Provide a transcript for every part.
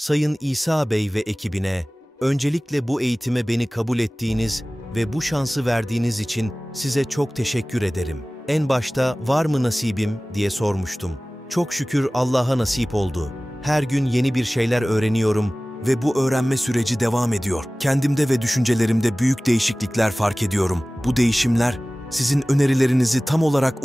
Sayın İsa Bey ve ekibine, öncelikle bu eğitime beni kabul ettiğiniz ve bu şansı verdiğiniz için size çok teşekkür ederim. En başta var mı nasibim diye sormuştum. Çok şükür Allah'a nasip oldu. Her gün yeni bir şeyler öğreniyorum ve bu öğrenme süreci devam ediyor. Kendimde ve düşüncelerimde büyük değişiklikler fark ediyorum. Bu değişimler sizin önerilerinizi tam olarak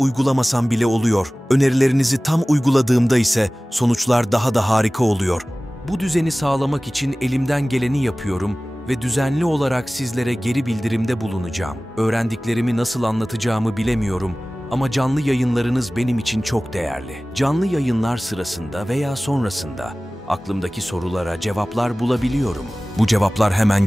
uygulamasam bile oluyor. Önerilerinizi tam uyguladığımda ise sonuçlar daha da harika oluyor. Bu düzeni sağlamak için elimden geleni yapıyorum ve düzenli olarak sizlere geri bildirimde bulunacağım. Öğrendiklerimi nasıl anlatacağımı bilemiyorum ama canlı yayınlarınız benim için çok değerli. Canlı yayınlar sırasında veya sonrasında aklımdaki sorulara cevaplar bulabiliyorum. Bu cevaplar hemen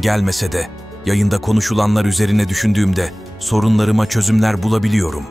gelmese de yayında konuşulanlar üzerine düşündüğümde sorunlarıma çözümler bulabiliyorum.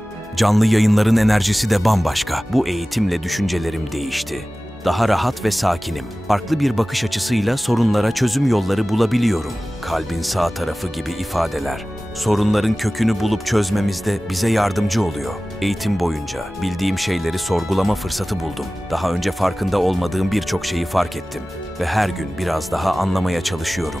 Canlı yayınların enerjisi de bambaşka. Bu eğitimle düşüncelerim değişti. Daha rahat ve sakinim. Farklı bir bakış açısıyla sorunlara çözüm yolları bulabiliyorum. Kalbin sağ tarafı gibi ifadeler. Sorunların kökünü bulup çözmemizde bize yardımcı oluyor. Eğitim boyunca bildiğim şeyleri sorgulama fırsatı buldum. Daha önce farkında olmadığım birçok şeyi fark ettim ve her gün biraz daha anlamaya çalışıyorum.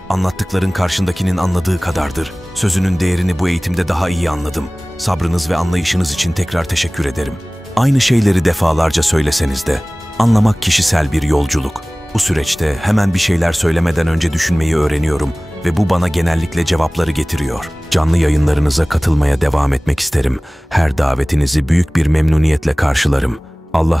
Anlattıkların karşındakinin anladığı kadardır. Sözünün değerini bu eğitimde daha iyi anladım. Sabrınız ve anlayışınız için tekrar teşekkür ederim. Aynı şeyleri defalarca söyleseniz de anlamak kişisel bir yolculuk. Bu süreçte hemen bir şeyler söylemeden önce düşünmeyi öğreniyorum ve bu bana genellikle cevapları getiriyor. Canlı yayınlarınıza katılmaya devam etmek isterim. Her davetinizi büyük bir memnuniyetle karşılarım. Allah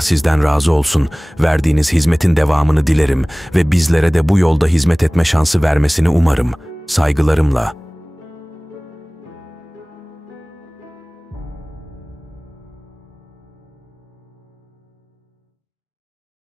sizden razı olsun, verdiğiniz hizmetin devamını dilerim ve bizlere de bu yolda hizmet etme şansı vermesini umarım. Saygılarımla